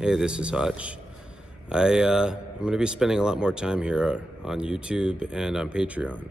Hey, this is Hutch. I, uh, I'm going to be spending a lot more time here on YouTube and on Patreon.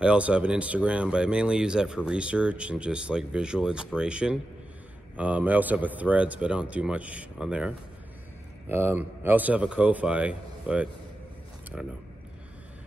I also have an Instagram, but I mainly use that for research and just like visual inspiration. Um, I also have a Threads, but I don't do much on there. Um, I also have a Ko-Fi, but I don't know.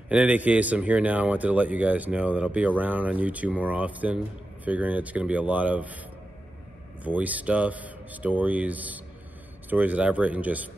In any case, I'm here now. I wanted to let you guys know that I'll be around on YouTube more often, figuring it's going to be a lot of voice stuff, stories, stories that I've written, just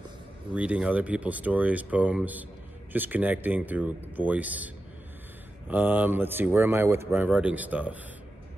reading other people's stories, poems, just connecting through voice. Um, let's see, where am I with my writing stuff?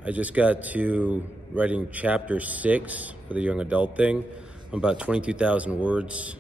I just got to writing chapter six for the young adult thing. I'm about 22,000 words.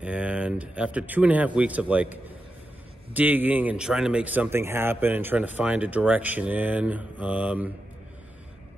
And after two and a half weeks of like digging and trying to make something happen and trying to find a direction in, um,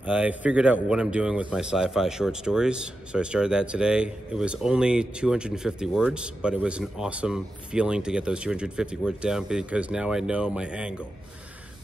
I figured out what I'm doing with my sci-fi short stories. So I started that today. It was only 250 words, but it was an awesome feeling to get those 250 words down because now I know my angle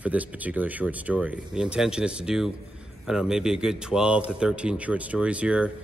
for this particular short story. The intention is to do, I don't know, maybe a good 12 to 13 short stories here,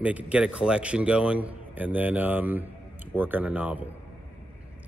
make it, get a collection going, and then um, work on a novel.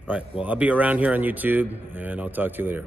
All right, well, I'll be around here on YouTube, and I'll talk to you later.